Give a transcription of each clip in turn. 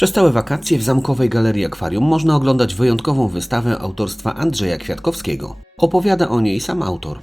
Przez całe wakacje w Zamkowej Galerii Akwarium można oglądać wyjątkową wystawę autorstwa Andrzeja Kwiatkowskiego. Opowiada o niej sam autor.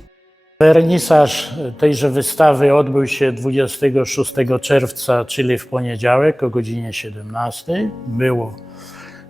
Wernisaż tejże wystawy odbył się 26 czerwca, czyli w poniedziałek o godzinie 17. Było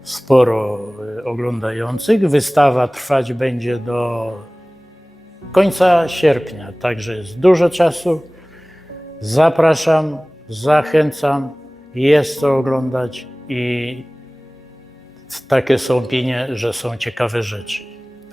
sporo e, oglądających. Wystawa trwać będzie do końca sierpnia, także jest dużo czasu. Zapraszam, zachęcam, jest co oglądać i takie są opinie, że są ciekawe rzeczy.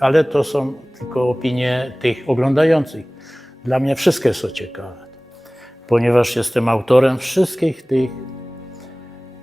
Ale to są tylko opinie tych oglądających. Dla mnie wszystkie są ciekawe, ponieważ jestem autorem wszystkich tych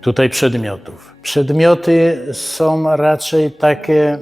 tutaj przedmiotów. Przedmioty są raczej takie,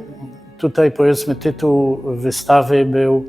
tutaj powiedzmy tytuł wystawy był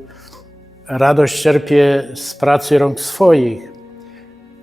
Radość czerpie z pracy rąk swoich,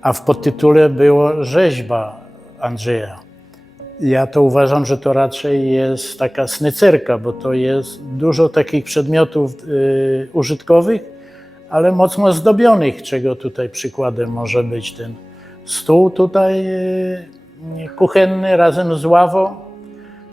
a w podtytule było rzeźba Andrzeja. Ja to uważam, że to raczej jest taka snycerka, bo to jest dużo takich przedmiotów y, użytkowych, ale mocno zdobionych, czego tutaj przykładem może być ten stół tutaj y, kuchenny razem z ławą.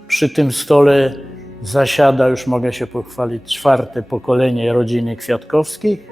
Przy tym stole zasiada, już mogę się pochwalić, czwarte pokolenie rodziny Kwiatkowskich.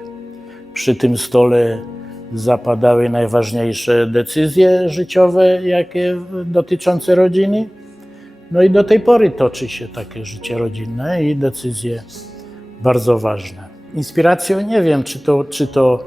Przy tym stole zapadały najważniejsze decyzje życiowe, jakie dotyczące rodziny. No i do tej pory toczy się takie życie rodzinne i decyzje bardzo ważne. Inspiracją nie wiem, czy to, czy to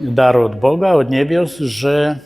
dar od Boga, od niebios, że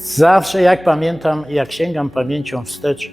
zawsze jak pamiętam, jak sięgam pamięcią wstecz,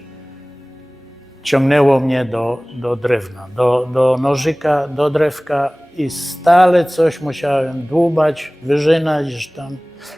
ciągnęło mnie do, do drewna, do, do nożyka, do drewka i stale coś musiałem dłubać, wyżynać, że tam,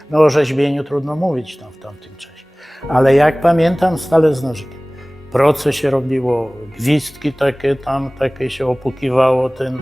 no o rzeźbieniu trudno mówić tam w tamtym czasie. Ale jak pamiętam, stale z nożykiem. Proce się robiło, gwizdki takie tam, takie się opukiwało, ten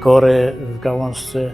korę w gałązce.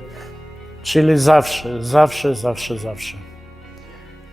Czyli zawsze, zawsze, zawsze, zawsze.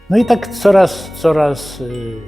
No i tak coraz, coraz, y,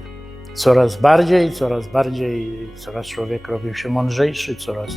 coraz bardziej, coraz bardziej, coraz człowiek robił się mądrzejszy, coraz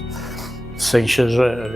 w sensie, że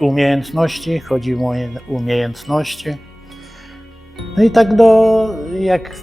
y, umiejętności, chodzi o umiejętności. No i tak do, jak,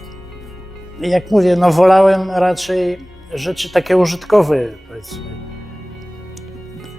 jak mówię, no wolałem raczej rzeczy takie użytkowe, powiedzmy.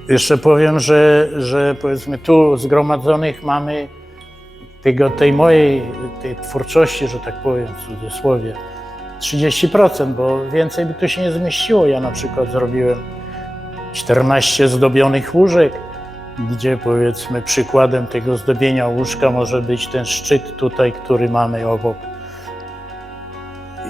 Jeszcze powiem, że, że powiedzmy tu zgromadzonych mamy tego, tej mojej tej twórczości, że tak powiem w cudzysłowie, 30%, bo więcej by tu się nie zmieściło. Ja na przykład zrobiłem 14 zdobionych łóżek, gdzie powiedzmy przykładem tego zdobienia łóżka może być ten szczyt tutaj, który mamy obok.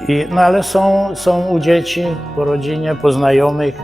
I, no ale są, są u dzieci, po rodzinie, po znajomych.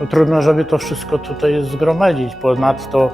No, trudno, żeby to wszystko tutaj zgromadzić. Ponadto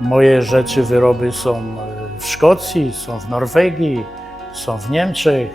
moje rzeczy, wyroby są e, w Szkocji, są w Norwegii, są w Niemczech,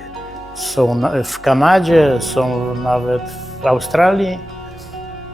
są w Kanadzie, są nawet w Australii,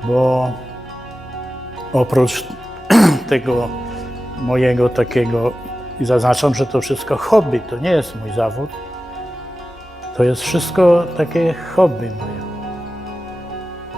bo oprócz tego mojego takiego, i zaznaczam, że to wszystko hobby, to nie jest mój zawód, to jest wszystko takie hobby moje.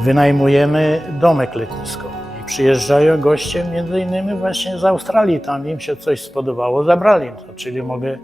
Wynajmujemy domek letniskowy i przyjeżdżają goście między innymi właśnie z Australii, tam im się coś spodobało, zabrali to, czyli mogę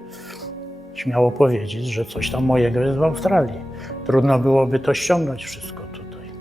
śmiało powiedzieć, że coś tam mojego jest w Australii. Trudno byłoby to ściągnąć wszystko tutaj.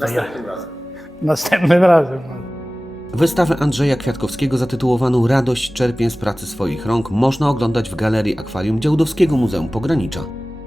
Następnym razem. Następnym razem. Wystawę Andrzeja Kwiatkowskiego zatytułowaną Radość czerpię z pracy swoich rąk można oglądać w Galerii Akwarium Działdowskiego Muzeum Pogranicza.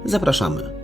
Zapraszamy.